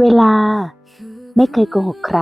เวลาไม่เคยโกหกใคร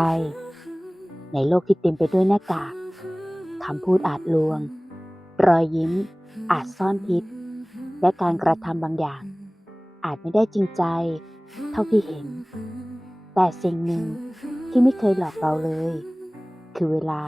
ในโลกที่เต็มไปด้วยหน้ากากคำพูดอาจลวง รอยยิ้ม อาจซ่อนพิษ และการกระทำบางอย่าง อาจไม่ได้จริงใจ เท่าที่เห็น แต่สิ่งหนึ่งที่ไม่เคยหลอกเราเลย คือเวลา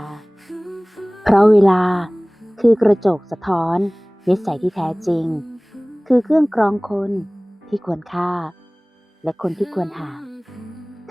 เพราะเวลาคือกระจกสะท้อนนิสัยที่แท้จริง คือเครื่องกรองคนที่ควรค่า และคนที่ควรห่าง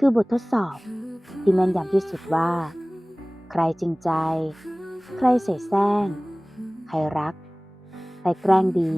คือบททดสอบ ที่แม่นยำที่สุดว่า ใครจริงใจ ใครเสแสร้ง ใครรัก ใครแกล้งดี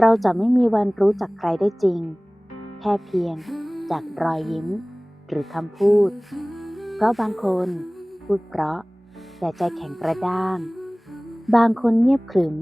เราจะไม่มีวันรู้จักใครได้จริง แค่เพียงจากรอยยิ้มหรือคำพูด เพราะบางคนพูดเพราะ แต่ใจแข็งกระด้าง บางคนเงียบขรึม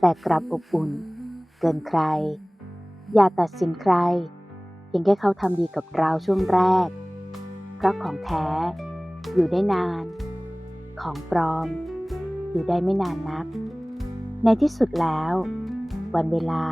แต่กลับอบอุ่น เกินใคร อย่าตัดสินใคร เพียงแค่เขาทำดีกับเราช่วงแรก เพราะของแท้ อยู่ได้นาน ของปลอม อยู่ได้ไม่นานนัก ในที่สุดแล้ว วันเวลา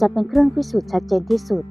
จะเป็นเครื่องพิสูจน์ชัดเจนที่สุด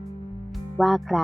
ว่าใคร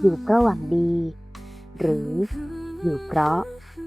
อยู่เพราะหวังดี หรืออยู่เพราะ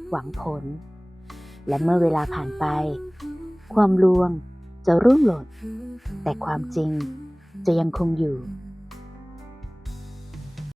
หวังผล และเมื่อเวลาผ่านไป ความลวงจะร่วงหล่นแต่ความจริงจะยังคงอยู่